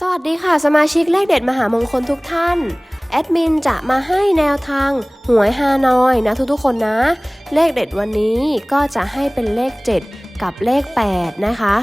สวัสดีค่ะ สมาชิกเลขเด็ดมหามงคลทุกท่าน แอดมินจะมาให้แนวทางหวยฮานอยนะทุกๆคนนะ เลขเด็ดวันนี้ก็จะให้เป็นเลข 7 กับเลข 8 นะคะ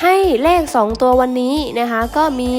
ให้เลข 2 ตัววันนี้นะคะ ก็มี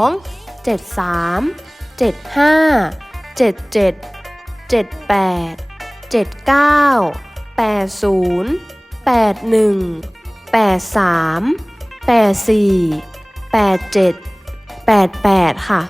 72 73 75 77 78 79 80 81 83 84 87 88 ค่ะ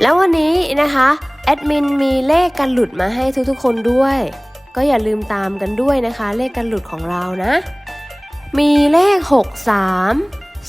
แล้ววันนี้นะคะแอดมินมีเลขกันหลุดมาให้ทุกๆคนด้วย ก็อย่าลืมตามกันด้วยนะคะ เลขกันหลุดของเรานะ มีเลข 63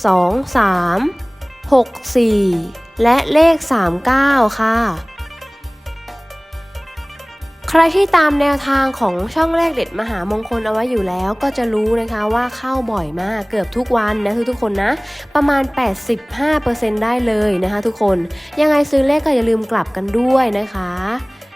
23 64 และเลข 39 ค่ะ ใครที่ตามแนวทางของช่องเลขเด็ดมหามงคลเอาไว้อยู่แล้วก็จะรู้นะคะว่าเข้าบ่อยมากเกือบทุกวันนะทุกคนนะ ประมาณ 85%ได้เลยนะคะทุกคน ยังไงซื้อเลขก็อย่าลืมกลับกันด้วยนะคะ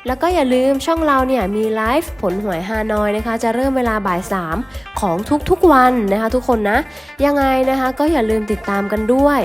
แล้วก็อย่าลืมช่องเราเนี่ยมีไลฟ์ผลหวยฮานอยนะคะ จะเริ่มเวลาบ่าย 3 ของทุกๆวันนะคะ ทุกคนนะ ยังไงนะคะก็อย่าลืมติดตามกันด้วย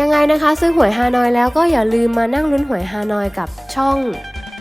ยังไงนะคะ ซื้อหวยฮานอยแล้วก็อย่าลืมมานั่งลุ้นหวยฮานอยกับช่อง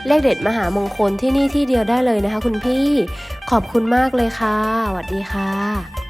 เลขเด็ดมหามงคลที่นี่ที่เดียวได้เลยนะคะ คุณพี่ ขอบคุณมากเลยค่ะสวัสดีค่ะ